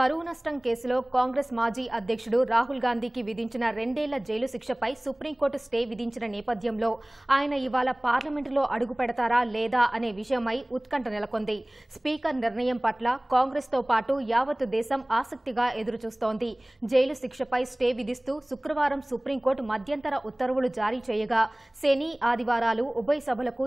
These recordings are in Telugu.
పరువు నష్టం కేసులో కాంగ్రెస్ మాజీ అధ్యక్షుడు రాహుల్ గాంధీకి విధించిన రెండేళ్ళ జైలు శిక్షపై సుప్రీంకోర్టు స్టే విధించిన నేపథ్యంలో ఆయన ఇవాళ పార్లమెంటులో అడుగు పెడతారా లేదా అనే విషయమై ఉత్కంఠ నెలకొంది. స్పీకర్ నిర్ణయం పట్ల కాంగ్రెస్తో పాటు యావత్ దేశం ఆసక్తిగా ఎదురుచూస్తోంది. జైలు శిక్షపై స్టే విధిస్తూ శుక్రవారం సుప్రీంకోర్టు మధ్యంతర ఉత్తర్వులు జారీ చేయగా శని ఆదివారాలు ఉభయ సభలకు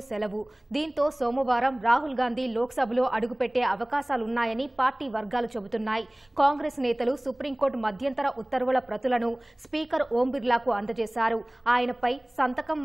సెలవు. దీంతో సోమవారం రాహుల్ గాంధీ లోక్సభలో అడుగుపెట్టే అవకాశాలున్నాయని పార్టీ వర్గాలు చెబుతున్నాయి. కాంగ్రెస్ నేతలు సుప్రీంకోర్టు మధ్యంతర ఉత్తర్వుల ప్రతులను స్పీకర్ ఓం బిర్లాకు అందజేశారు. ఆయనపై సంతకం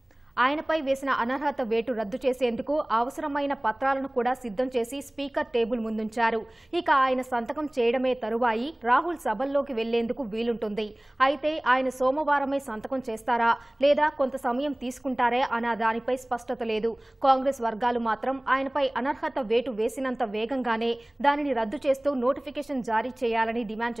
ఆయనపై వేసిన అనర్హత వేటు రద్దు చేసేందుకు అవసరమైన పత్రాలను కూడా సిద్ధం చేసి స్పీకర్ టేబుల్ ముందుంచారు. ఇక ఆయన సంతకం చేయడమే తరువాయి రాహుల్ సభల్లోకి వెళ్ళేందుకు వీలుంటుంది. అయితే ఆయన సోమవారమే సంతకం చేస్తారా? లేదా కొంత సమయం తీసుకుంటారే అన్న దానిపై స్పష్టత లేదు. కాంగ్రెస్ వర్గాలు మాత్రం ఆయనపై అనర్హత వేటు వేసినంత వేగంగానే దానిని రద్దు చేస్తూ నోటిఫికేషన్ జారీ చేయాలని డిమాండ్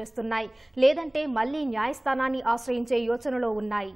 చేస్తున్నాయి. లేదంటే మళ్ళీ న్యాయస్థానాన్ని ఆశ్రయించే యోచనలో ఉన్నాయి.